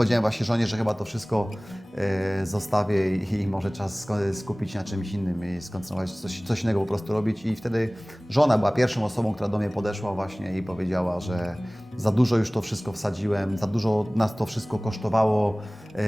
powiedziałem właśnie żonie, że chyba to wszystko e, zostawię i, może czas skupić się na czymś innym i skoncentrować coś, coś innego po prostu robić. I wtedy żona była pierwszą osobą, która do mnie podeszła właśnie i powiedziała, że za dużo już to wszystko wsadziłem, za dużo nas to wszystko kosztowało, e,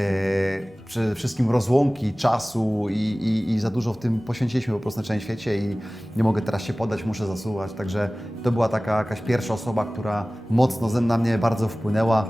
przede wszystkim rozłąki, czasu i, i, i za dużo w tym poświęciliśmy po prostu na całym świecie i nie mogę teraz się poddać, muszę zasuwać. Także to była taka jakaś pierwsza osoba, która mocno na mnie bardzo wpłynęła.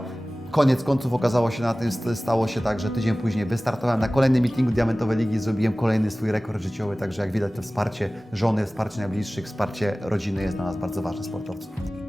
Koniec końców okazało się na tym, st- stało się tak, że tydzień później wystartowałem na kolejnym meetingu Diamentowej Ligi, zrobiłem kolejny swój rekord życiowy, także jak widać to wsparcie żony, wsparcie najbliższych, wsparcie rodziny jest dla nas bardzo ważne sportowców.